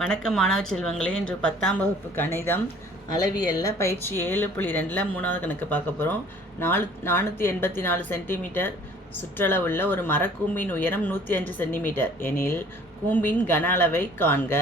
வணக்கம் மாணவ செல்வங்களே. இன்று பத்தாம் வகுப்பு கணிதம். அளவியலில் பயிற்சி ஏழு புள்ளி ரெண்டில் மூணாவது கணக்கு பார்க்க போகிறோம் நாலு நானூற்றி எண்பத்தி நாலு சென்டிமீட்டர். சுற்றளவுள்ள ஒரு மரக்கூம்பின் உயரம் நூற்றி அஞ்சு சென்டிமீட்டர். எனில் கூம்பின் கன அளவை காண்க.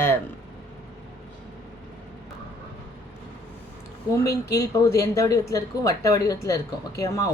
கூம்பின் கீழ்ப்பகுதி எந்த வடிவத்தில் இருக்கும்? வட்ட வடிவத்தில் இருக்கும். ஓகேவாம்மா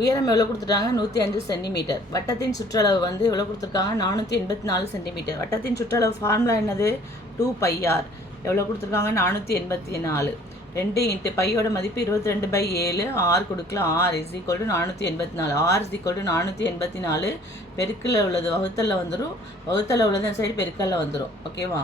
உயரம் எவ்வளோ கொடுத்துட்டாங்க? நூற்றி அஞ்சு சென்டிமீட்டர். வட்டத்தின் சுற்றளவு வந்து எவ்வளோ கொடுத்துருக்காங்க? நானூற்றி எண்பத்தி நாலு சென்டிமீட்டர். வட்டத்தின் சுற்றளவு ஃபார்முலா என்னது? டூ பையார் எவ்வளோ கொடுத்துருக்காங்க? நானூற்றி எண்பத்தி நாலு. ரெண்டு இன்ட்டு பையோட மதிப்பு இருபத்தி ரெண்டு பை ஏழு. ஆர் கொடுக்கலாம். ஆர் இஸ் ஈக்குவல் டு நானூற்றி எண்பத்தி நாலு. ஆர் இஸ் ஈக்குவல் டு நானூற்றி எண்பத்தி நாலு. பெருக்கில் உள்ளது வகுத்தலில் வந்துடும் வகுத்தலில் உள்ளது அந்த சைடு பெருக்கல்ல வந்துடும் ஓகேவா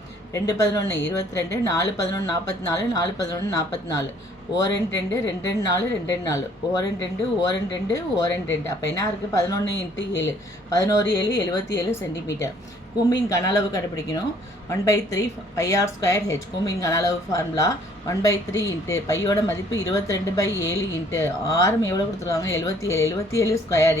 ரெண்டு பதினொன்று இருபத்தி ரெண்டு நாலு பதினொன்று நாற்பத்தி நாலு நாலு பதினொன்று நாற்பத்தி நாலு. ஓ ரெண்டு ரெண்டு ரெண்டு ரெண்டு நாலு ரெண்டு ரெண்டு நாலு. ஓ ரெண்டு ரெண்டு ஓ ரெண்டு ரெண்டு ஓ ரெண்டு. ரெண்டு அப்போ என்ன இருக்குது பதினொன்று இன்ட்டு ஏழு. பதினோரு ஏழு எழுபத்தி ஏழு சென்டிமீட்டர். கூம்பின் கன அளவு கண்டுபிடிக்கணும். One by three pi r square h கூம்பின் கன அளவு formula one by three into பையோட மதிப்பு இருபத்தி ரெண்டு பை ஏழு இன்ட்டு ஆரம் எவ்வளோ கொடுத்துருக்காங்க? எழுபத்தி ஏழு. எழுபத்தி ஏழு ஸ்கொயர்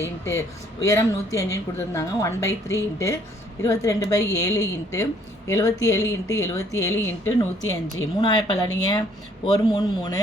இன்ட்டு உயரம் நூற்றி அஞ்சுன்னு கொடுத்துருந்தாங்க. ஒன் பை த்ரீ இன்ட்டு இருபத்தி ரெண்டு பை ஏழு இன்ட்டு எழுபத்தி ஏழு இன்ட்டு எழுபத்தி ஏழு இன்ட்டு நூற்றி அஞ்சு மூணாயிரம் பல்லாடிங்க ஒரு மூணு மூணு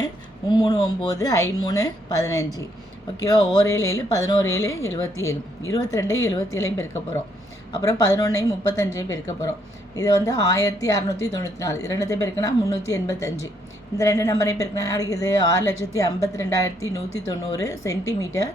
மூணு ஒம்பது ஐமூணு பதினஞ்சு. ஓகேவா ஓர் ஏழு ஏழு பதினோரு ஏழு எழுபத்தி ஏழு இருபத்தி ரெண்டு எழுபத்தி ஏழையும் பெருக்க போகிறோம் அப்புறம் பதினொன்றையும் முப்பத்தஞ்சையும் பெருக்க போகிறோம் இது வந்து ஆயிரத்தி அறநூற்றி தொண்ணூற்றி நாலு இது ரெண்டுத்தையும் பெருக்கினா முந்நூற்றி எண்பத்தஞ்சு. இந்த ரெண்டு நம்பரையும் பெருக்கினா கிடைக்குது ஆறு லட்சத்தி ஐம்பத்தி ரெண்டாயிரத்தி நூற்றி தொண்ணூறு சென்டிமீட்டர்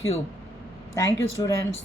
க்யூப் தேங்க்யூ ஸ்டூடெண்ட்ஸ்